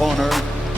corner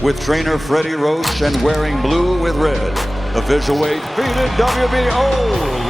with trainer Freddie Roach and wearing blue with red. The visual weight defeated WBO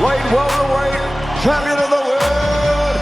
light welterweight champion of the world,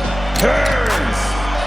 Terrence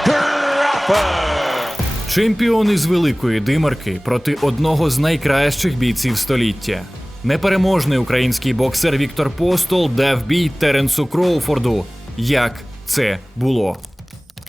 Crawford. Чемпіон із великої димарки проти одного з найкращих бійців століття. Непереможний український боксер Віктор Постол дав бій Теренсу Кроуфорду. Як це було?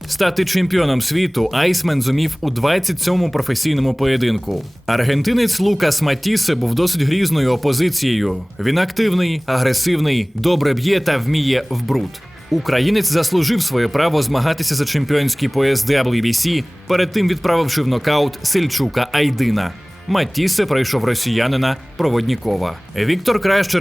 Стати чемпіоном світу Айсмен зумів у 27-му професійному поєдинку. Аргентинець Лукас Матісе був досить грізною опозицією. Він активний, агресивний, добре б'є та вміє в бруд. Українець заслужив своє право змагатися за чемпіонський пояс WBC, перед тим відправивши в нокаут Сельчука Айдина. Матісе пройшов росіянина Проводнікова. Віктор краще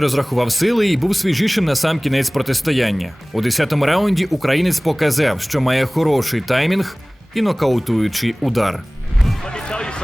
розрахував сили і був свіжішим на сам кінець протистояння. У 10-му раунді українець показав, що має хороший таймінг і нокаутуючий удар. Let me tell you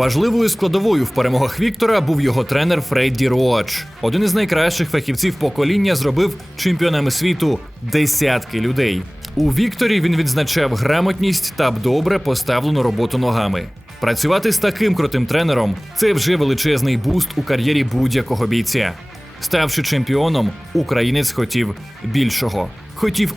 Важливою складовою в перемогах Віктора був його тренер Фредді Роач. Один із найкращих фахівців покоління зробив чемпіонами світу десятки людей. У Вікторі він відзначав грамотність та добре поставлену роботу ногами. Працювати з таким крутим тренером це вже величезний буст у кар'єрі будь-якого бійця. Ставши чемпіоном, українець хотів більшого, хотів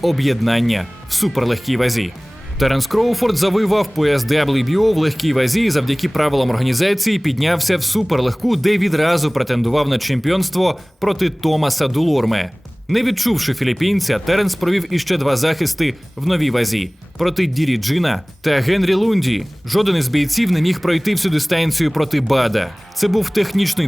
об'єднання в суперлегкій вазі. Теренс Кроуфорд завоював пояс WBO в легкій вазі і завдяки правилам організації піднявся в суперлегку, де відразу претендував на чемпіонство проти Томаса Дулорме. Не відчувши філіппінця, Теренс провів іще два захисти в новій вазі проти Дірі Джина та Генрі Лунді. Жоден із бійців не міг пройти всю дистанцію проти Бада. Це був технічний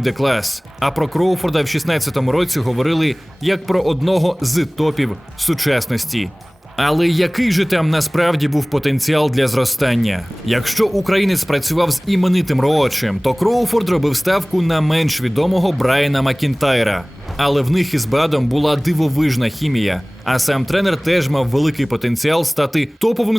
деклас. А про Кроуфорда в 16-му році говорили як про одного з топів сучасності. Але який же там насправді був потенціал для зростання? Якщо українець працював з іменитим Роочем, то Кроуфорд робив ставку на менш відомого Брайана Макінтайра. Але в них із Бадом була дивовижна хімія. А сам тренер теж мав великий потенціал стати топовим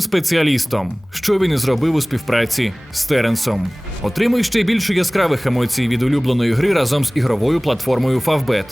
спеціалістом, що він і зробив у співпраці з Теренсом. Отримуй ще більше яскравих емоцій від улюбленої гри разом з ігровою платформою Favbet.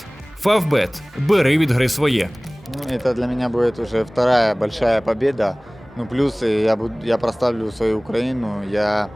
Favbet. бери від гри своє. Ну, это для меня будет уже вторая большая победа. Ну, плюс я, буду, я проставлю свою Украину. Я,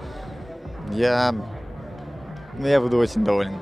я, я буду очень доволен.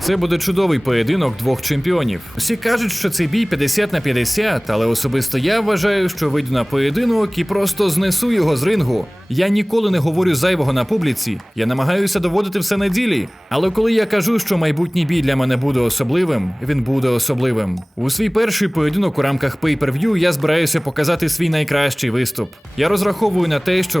Це буде чудовий поєдинок двох чемпіонів. Всі кажуть, що це бій 50 на 50, але особисто я вважаю, що вийду на поєдинок і просто знесу його з рингу. Я ніколи не говорю зайвого на публіці. Я намагаюся доводити все на ділі. Але коли я кажу, що майбутній бій для мене буде особливим, він буде особливим. У свій перший поєдинок у рамках Pay-Per-View я збираюся показати свій найкращий виступ. Я розраховую на те, що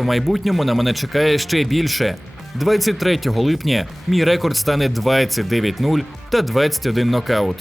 в майбутньому на мене чекає ще більше. 23 липня мій рекорд стане 29-0 та 21 нокаут.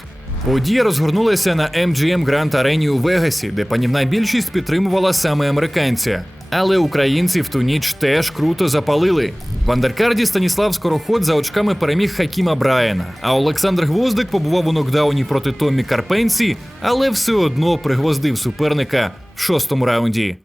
Подія розгорнулася на MGM Grand Arena у Вегасі, де панівна більшість підтримувала саме американця. Але українці в ту ніч теж круто запалили. В андеркарді Станіслав Скороход за очками переміг Хакіма Брайана, а Олександр Гвоздик побував у нокдауні проти Томмі Карпенсі, але все одно пригвоздив суперника в шостому раунді.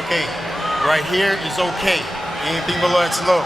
Okay, right here is okay. Anything below that's low.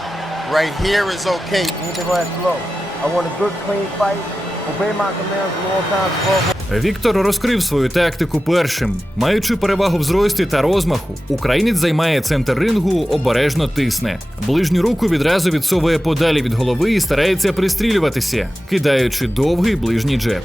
Right here is okay. Anything below that's low. I want a good, clean fight. Obey my commands at all times, bro. Віктор розкрив свою тактику першим. Маючи перевагу в зрості та розмаху, українець займає центр рингу, обережно тисне. Ближню руку відразу відсовує подалі від голови і старається пристрілюватися, кидаючи довгий ближній джеб.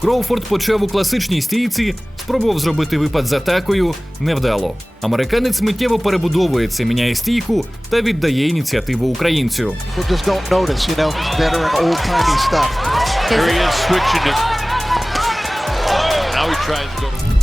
Кроуфорд почав у класичній стійці, спробував зробити випад з атакою, невдало. Американець миттєво перебудовується, міняє стійку та віддає ініціативу українцю.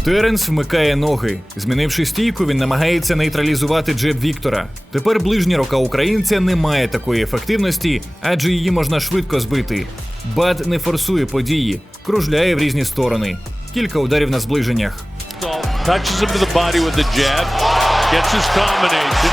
Теренс вмикає ноги. Змінивши стійку, він намагається нейтралізувати джеб Віктора. Тепер ближня рука українця не має такої ефективності, адже її можна швидко збити. Бад не форсує події, кружляє в різні сторони. Кілька ударів на зближеннях. touches him to the body with the jab, gets his combination.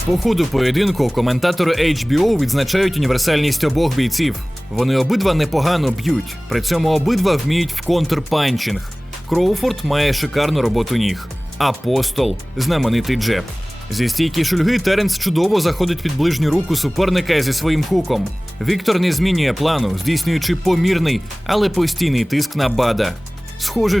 По ходу поєдинку коментатори HBO відзначають універсальність обох бійців. Вони обидва непогано б'ють, при цьому обидва вміють в контрпанчинг. Кроуфорд має шикарну роботу ніг. Апостол знаменитий джеб. Зі стійки шульги Теренс чудово заходить під ближню руку суперника зі своїм хуком. Віктор не змінює плану, здійснюючи помірний, але постійний тиск на бада. Схоже,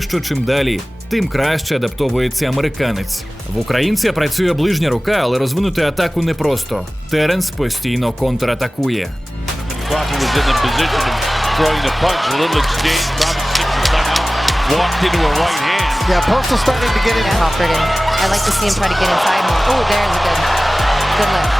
що чим далі, тим краще адаптовується американець. В українця працює ближня рука, але розвинути атаку непросто. Теренс постійно контратакує. Walked into a right hand. Yeah, Postal starting to get in. Crawford, and I like to see him try to get inside him. Oh, there's a good, good lift.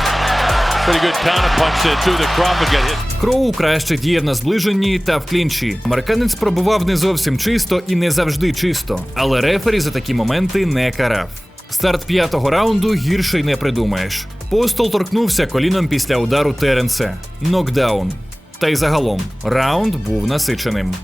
Pretty good counter punch there too that Crawford got hit. Кроу краще діяв на зближенні та в клінчі. Американець пробував не зовсім чисто і не завжди чисто, але рефері за такі моменти не карав. Старт п'ятого раунду гірше й не придумаєш. Постол торкнувся коліном після удару Теренса. Нокдаун. Та й загалом раунд був насиченим.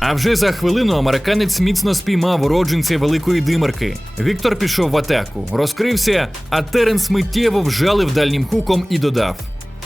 А вже за хвилину американець міцно спіймав уродженця великої димерки. Віктор пішов в атаку, розкрився, а Теренс миттєво вжалив дальнім хуком і додав.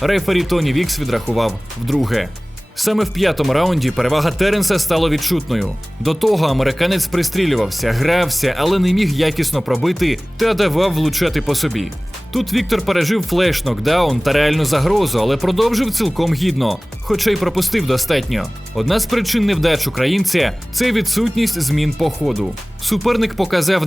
Рефері Тоні Вікс відрахував вдруге. Саме в п'ятому раунді перевага Теренса стала відчутною. До того американець пристрілювався, грався, але не міг якісно пробити та давав влучати по собі. Тут Віктор пережив флеш нокдаун та реальну загрозу, але продовжив цілком гідно, хоча й пропустив достатньо. Одна з причин невдач українця це відсутність змін по ходу. Суперник показав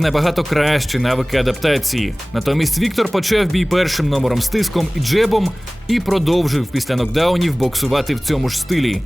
набагато кращі навики адаптації. Натомість Віктор почав бій першим номером з тиском і джебом і продовжив після нокдаунів боксувати в цьому ж стилі.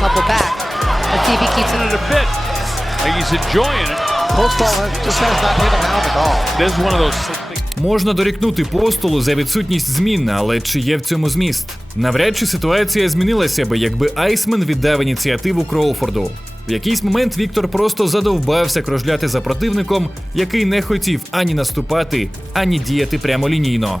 Можна дорікнути постулу за відсутність змін, але чи є в цьому зміст? Навряд чи ситуація змінилася би, якби Айсмен віддав ініціативу Кроуфорду. В якийсь момент Віктор просто задовбався кружляти за противником, який не хотів ані наступати, ані діяти прямолінійно.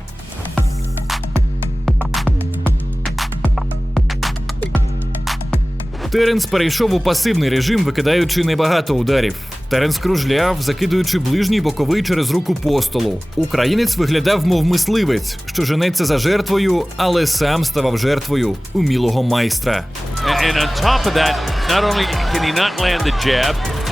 Теренс перейшов у пасивний режим, викидаючи небагато ударів. Теренс кружляв, закидуючи ближній боковий через руку постолу. Українець виглядав, мов мисливець, що женеться за жертвою, але сам ставав жертвою умілого майстра. And, and on top of that, not only can he not land the jab,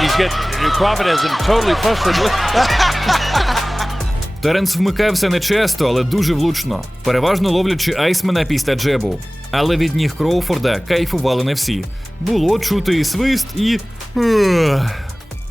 he's got Crawford has him totally frustrated. Теренс вмикався нечасто, але дуже влучно, переважно ловлячи Айсмена після джебу. Але від ніг Кроуфорда кайфували не всі. Було чути і свист, і.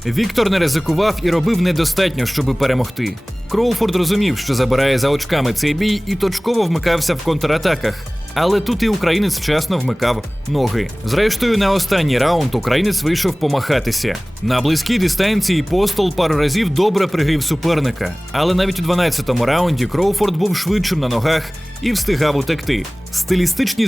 Віктор не ризикував і робив недостатньо, щоби перемогти. Кроуфорд розумів, що забирає за очками цей бій і точково вмикався в контратаках. Але тут і українець вчасно вмикав ноги. Зрештою, на останній раунд українець вийшов помахатися. На близькій дистанції постол пару разів добре пригрів суперника. Але навіть у 12-му раунді Кроуфорд був швидшим на ногах і встигав утекти. Стилістичні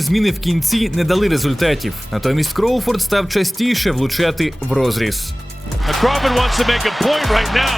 зміни в кінці не дали результатів. Натомість Кроуфорд став частіше влучати в розріз. Crawford wants to make a point right now.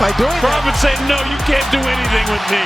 By doing that, Crawford saying, no, you can't do anything with me.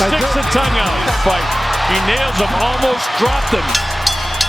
By Sticks do- the tongue out. Fight. He nails him, almost dropped him.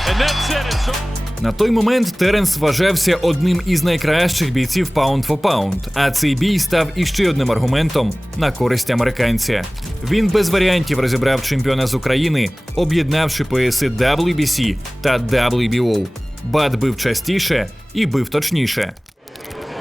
And that's it. It's over. На той момент Теренс вважався одним із найкращих бійців Pound for Pound, а цей бій став іще одним аргументом на користь американця. Він без варіантів розібрав чемпіона з України, об'єднавши пояси WBC та WBO. Бат бив частіше і бив точніше.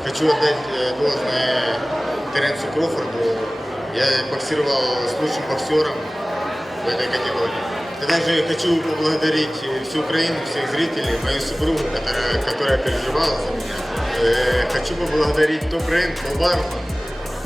Хочу отдать э, должное Теренсу Крофорду. Я боксировал с лучшим боксером в этой категории. Я также хочу поблагодарить всю Украину, всех зрителей, мою супругу, которая, которая переживала за меня. Э, Хочу поблагодарить Топ Рейн, Колбарма,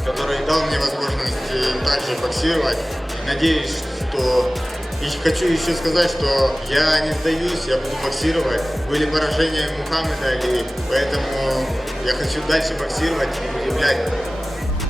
который дал мне возможность э, также боксировать. И надеюсь, что и хочу еще сказать, что я не сдаюсь, я буду боксировать. Были поражения Мухаммеда Али, поэтому я хочу дальше боксировать и удивлять.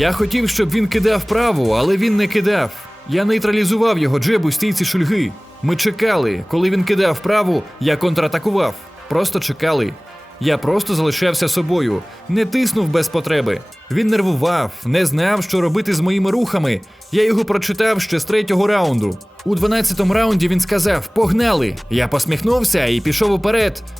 Я хотів, щоб він кидав праву, але він не кидав. Я нейтралізував його джеб у стійці шульги. Ми чекали. Коли він кидав праву, я контратакував. Просто чекали. Я просто залишався собою, не тиснув без потреби. Він нервував, не знав, що робити з моїми рухами. Я його прочитав ще з третього раунду. У 12-му раунді він сказав: Погнали! Я посміхнувся і пішов уперед,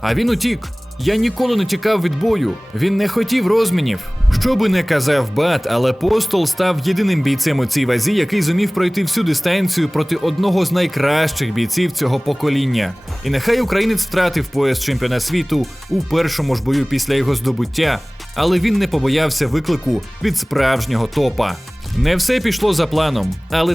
а він утік. Я ніколи не тікав від бою. Він не хотів розмінів. Що би не казав Бат, але Постол став єдиним бійцем у цій вазі, який зумів пройти всю дистанцію проти одного з найкращих бійців цього покоління. І нехай українець втратив пояс чемпіона світу у першому ж бою після його здобуття, але він не побоявся виклику від справжнього топа. Не все пішло за планом, але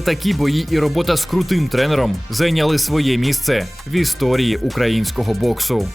такі бої і робота з крутим тренером зайняли своє місце в історії українського боксу.